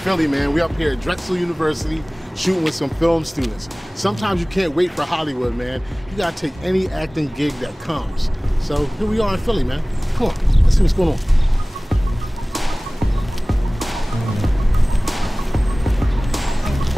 Philly, man. We up here at Drexel University shooting with some film students. Sometimes you can't wait for Hollywood, man. You gotta take any acting gig that comes. So here we are in Philly, man. Come on, let's see what's going on.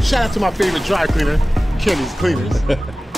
Shout out to my favorite dry cleaner, Kenny's Cleaners.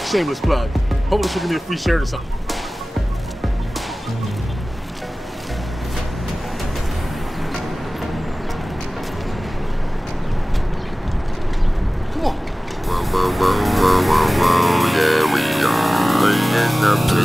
Shameless plug. Hopefully she'll give me a free shirt or something.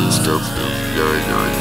Yeah, yeah, yeah, yeah,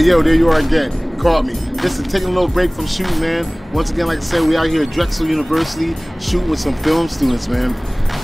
Yo, there you are again. Caught me. Listen, taking a little break from shooting, man. Once again, like I said, we out here at Drexel University shooting with some film students, man.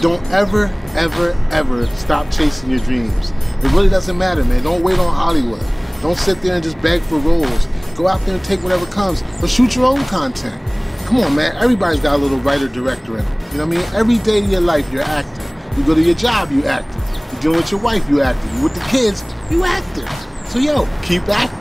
Don't ever, ever, ever stop chasing your dreams. It really doesn't matter, man. Don't wait on Hollywood. Don't sit there and just beg for roles. Go out there and take whatever comes, but shoot your own content. Come on, man. Everybody's got a little writer director in them. You know what I mean? Every day of your life, you're acting. You go to your job, you acting. You're dealing with your wife, you acting. You with the kids, you acting. So yo, keep acting.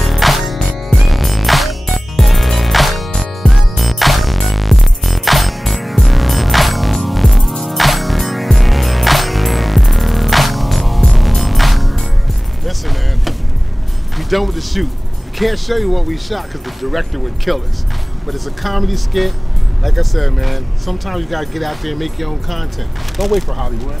We done with the shoot. We can't show you what we shot because the director would kill us. But it's a comedy skit. Like I said, man, sometimes you gotta get out there and make your own content. Don't wait for Hollywood.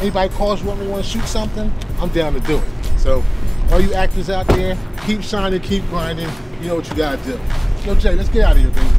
Anybody calls you up and want to shoot something, I'm down to do it. So, all you actors out there, keep shining, keep grinding. You know what you gotta do. Yo, Jay, let's get out of here, baby.